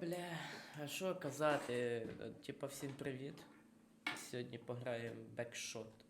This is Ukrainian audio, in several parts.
бля, а що казати? Типа всім привіт. Сьогодні пограємо бекшот.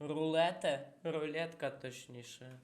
Рулете? Рулетка точніше.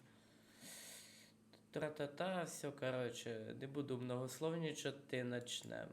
Тра-та-та, все, короче, не буду многословничати, начнем.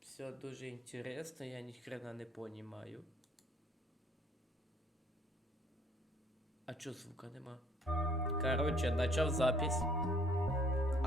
Все дуже інтересно, я ні хрена не понімаю. А чо звука нема? Короче, почав запись.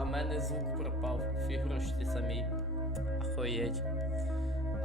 В мене звук пропав. Фігурочці самі. Охуєть.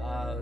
А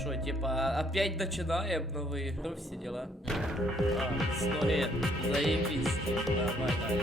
що, типа, опять начинаем новую игру, все дела? А, ноги, заебись, давай, давай.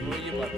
Его ебать.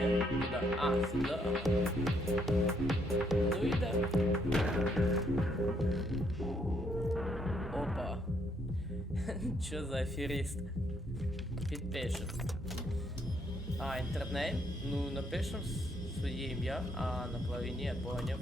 Не, куда? А, сюда. Ну и. Опа. Чё за аферист? Підпишем. А, інтернейм? Ну, напишем своє ім'я. А, на клаві ні, поняв.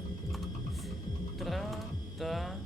Тра та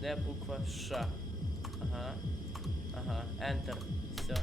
де буква Ш. Ага. Ага, Enter. Все.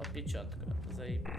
Опечатка. Заебись.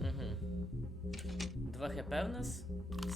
Угу. 2 хп у нас.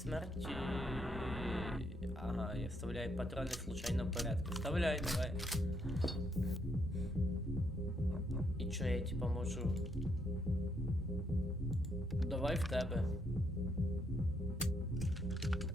Смерті. Ага, я вставляю патрони в случайному порядку. Вставляй, давай. І чо я типа можу. Давай в тебе.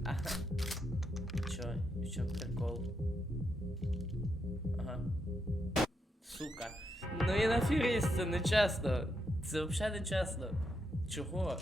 Ага. Чо? В чому прикол? Ага. Сука. Ну і нафіріст, це нечесно. Це взагалі нечесно. Чого?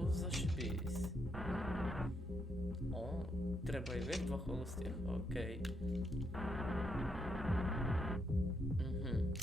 Ну, зашибись. О, треба і вих два холостих. Окей. Угу.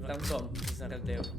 Рандом зарядив.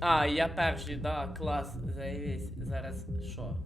А, я перший, да, клас. Заявись. Зараз що?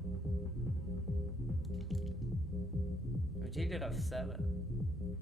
В ділера в себе.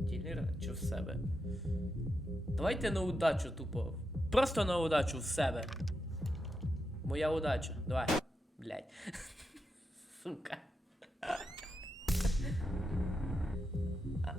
Ділера чи в себе? Давайте на удачу тупо. Просто на удачу в себе. Моя удача. Давай. Блять. Сука. А-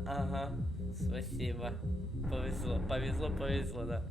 Ага. Спасибо. Повезло, повезло, повезло, да.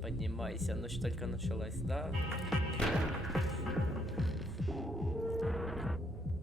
Поднимайся, ночь только началась, да?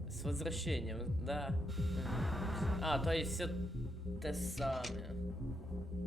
С возвращением, да. А, то есть все те саме.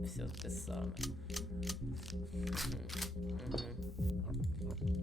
Все те саме.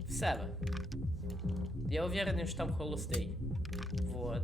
В себе. Я уверен, что там холостый. Вот.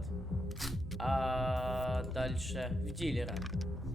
А дальше в дилера.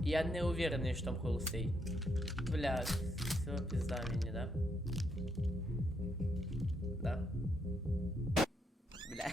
Я не уверен, что там холостый. Бля, все пизда мне, да? Да. Бля.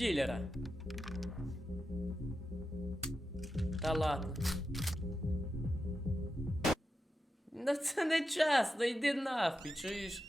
Дилера. Та ладно. Ну це не чесно, йди нахуй, чуєш?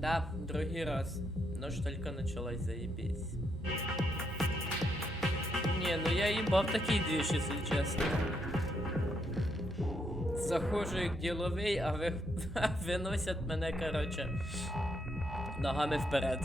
Да, другий раз. Ночь только началась, заебись. Не, ну я ебал такие движ, если честно. Заходжу як діловий, а ви виносять мене, короче, ногами вперед.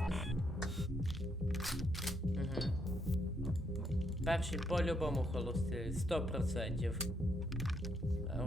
Перший по-любому холостий, 100%.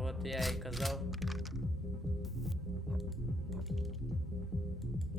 От я і казав.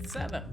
Себе.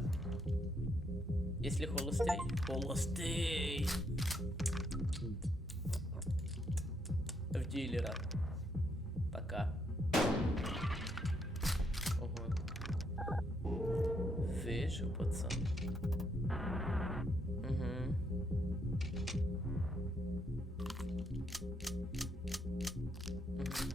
Если холостий. Холостий. В дилера. Пока. Вижу, пацан. Угу.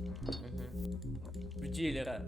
Угу. В дилера.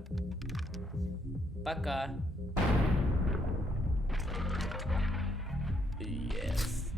Пока. Yes.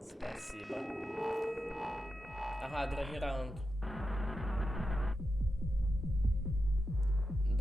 Спасибо. Ага, другий раунд.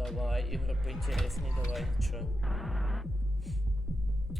Давай, ігри поінтересні, давай, чо?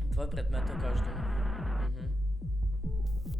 Два предмета каждому. Угу.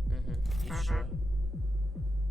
Угу. І що?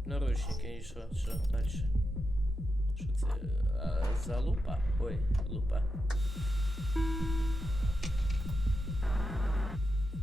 Наручники, і що? Що дальше? Що це? А, за лупа? Ой, лупа.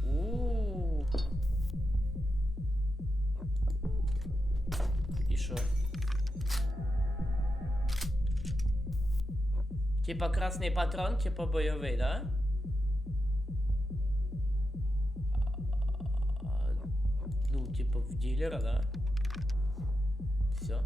у І що? Типа красний патрон, типа бойовий, да? Ну, типа в дилера, да? Все.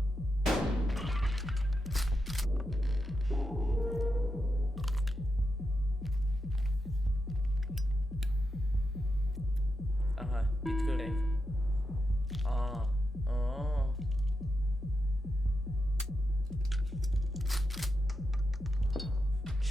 Ага, підкорив.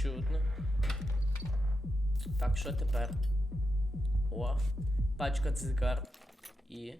Чудно. Так, що тепер? О, пачка цигар. І.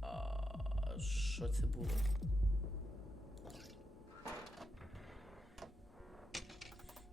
А, що це було?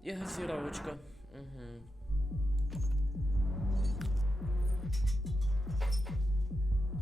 І газіровочка. Угу.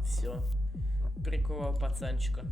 Все. Прикував пацанчика.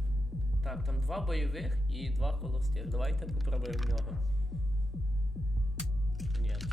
Так, там два бойових і два холостих. Давайте попробуємо нього. Нет,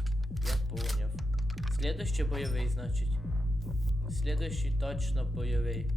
я поняв. Следующий бойовий, значить. Следующий точно бойовий.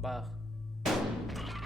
Бах. Так.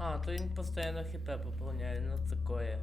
А, то він постійно хп поповняє, ну такое.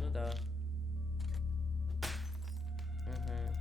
Ну да. Угу.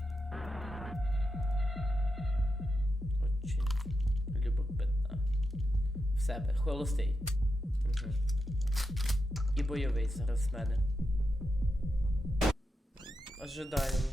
Себе, холостий. Угу. І бойовий зараз в мене. Ожидаємо.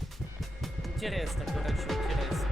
Интересно, короче, интересно.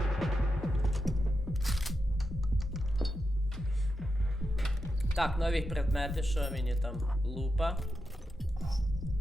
Так, нові предмети, що мені там? Лупа.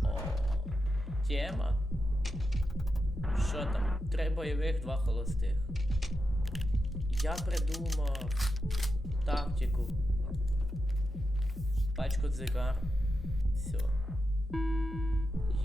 О, тема. Що там? Три бойових, два холостих. Я придумав тактику. Пачку цигар. Все.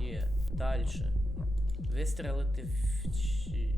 Є. Дальше. Вистрелити в чи.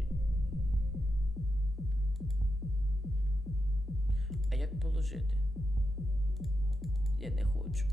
А як положити? Я не хочу.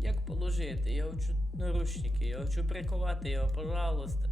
Як положити? Я хочу наручники, я хочу прикувати його, пожалуйста.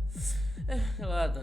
Ладно.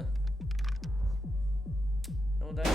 Ну далі.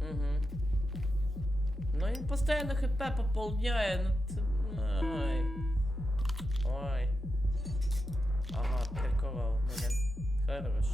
Угу. Ну він постійно хп пополняє, ну це. Ой. Ой. Ага, приковав мене. Хорош.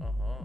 Ага.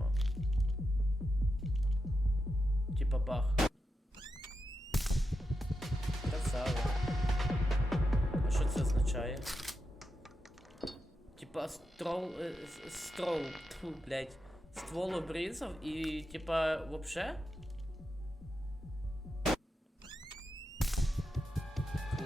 Типа бах. Красава. А що це означає? Типа строл... е, с- строл... Тьфу, блядь. Ствол обрізав і типа вообще?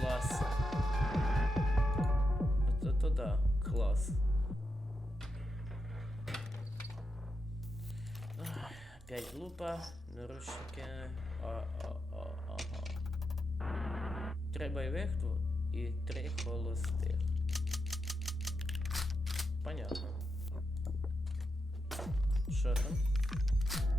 Клас. Это то да, класс. Ах, Опять лупа, наручники. Три бойових і три холостих. Понятно. Що там?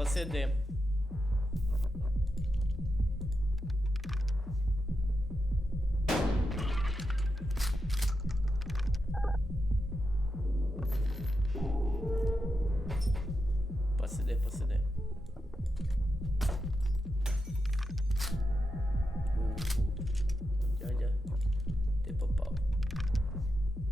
Посиди. Посиди,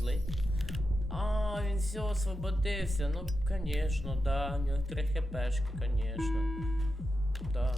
що. А, він все освободився. Ну, конечно, да. У нього три хпшки, конечно. Да.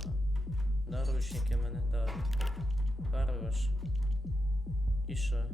Наручники мене, да. Хорош. І. Що?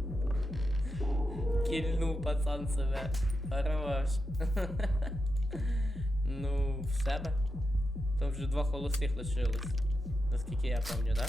Кільнув пацан себе. Хорош. ну, в себе. Там вже два холостих лишилось. Наскільки я пам'ятаю, да?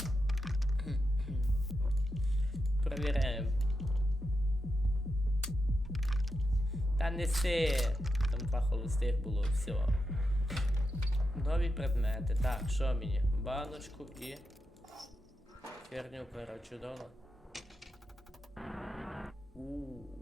Провіряємо. Та неси. Там два холостих було, все. Нові предмети. Так, що мені? Баночку і. Херню, короче, дала. У.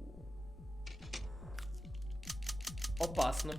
Опасно.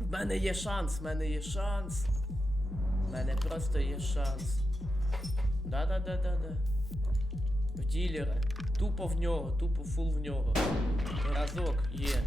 В мене є шанс, в мене є шанс. В мене просто є шанс. Да-да-да-да-да. В ділера. Тупо в нього, тупо фул в нього. Разок є.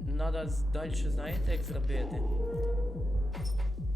Надо далі, знаєте, як зробити?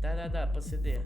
Да-да-да, посиди.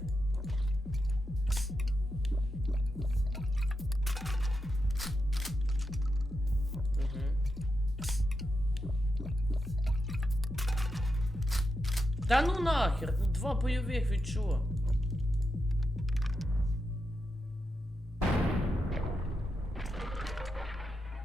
Та ну нахер, ну два бойових від чого?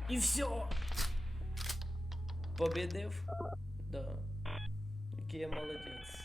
І все. Победив? Да. Який я молодець.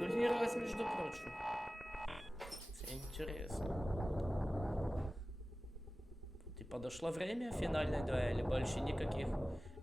Другий раз, между прочим. Це интересно. Вот и подошло время финальной дуэли. Больше никаких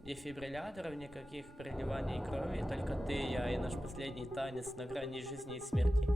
дефибрилляторов, никаких переливаний крови. Только ты, я и наш последний танец на грани жизни и смерти.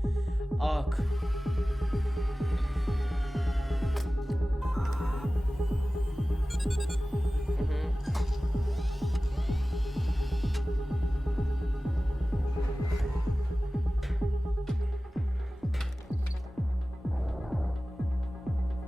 Ак.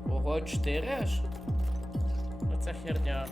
Ого, 4 аж? Оце херня.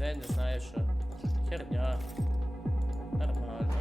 Це не знаю що. Херня. Нормально.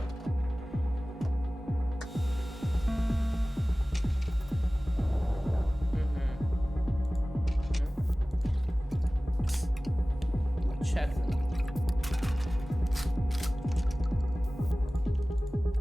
Чекнемо.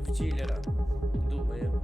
В дилера. Думаю.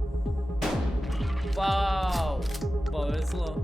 Вау! Повезло.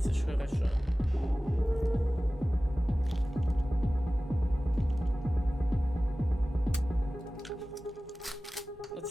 Це ж хорошо.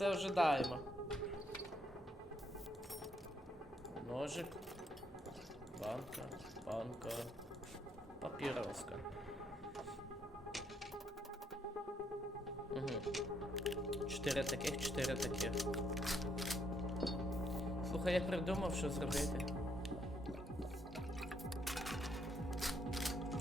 Це ожидаємо. Ножик. Банка, банка, папіроска. Угу. Чотири таких, чотири таких. Слухай, я придумав, що зробити.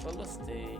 Холостий.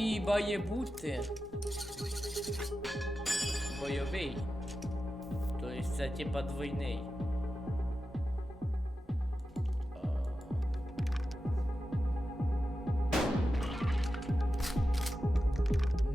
І має бути. Бойовий. Тобто це типа двойний. А.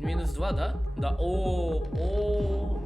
Мінус два, да? Да. О, о,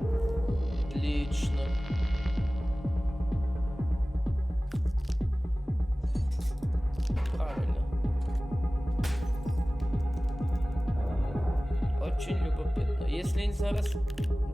Він зараз.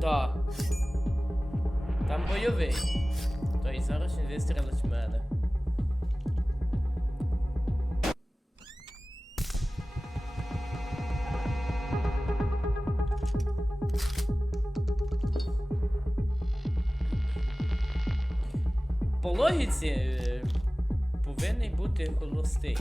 Да. Там бойовий. То і зараз він вистрілить в мене. По логіці е, повинен бути холостий.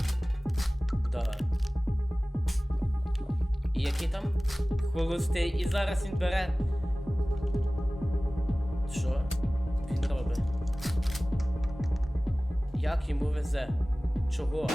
Да. І який там холостий. І зараз він бере. Що він робить? Як йому везе? Чого?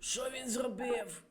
Що він зробив?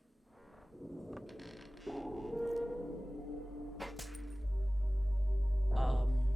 Ам...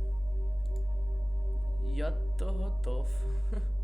Я то готов.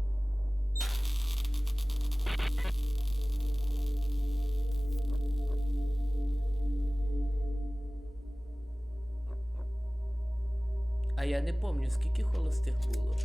А я не помню, скільки холостих було.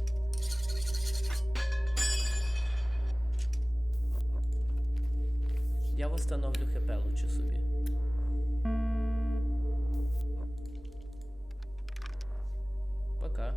Я восстановлю хп лучше собі. Пока.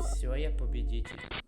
Все, я победитель.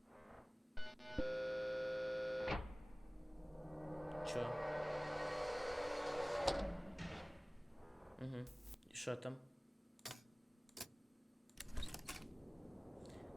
Що там?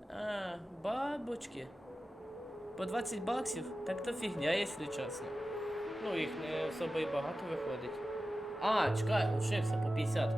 А, бабочки. По 20 баксів? Так то фігня, якщо чесно. Ну, їх не особо і багато виходить. А, чекай, лишився по 50.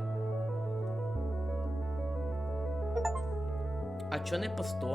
А чо не по 100?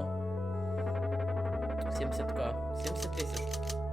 70к. 70 тисяч.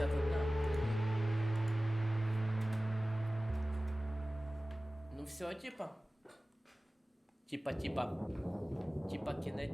61. Ну все, типа. Типа, типа. Типа кінець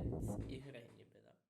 ігри.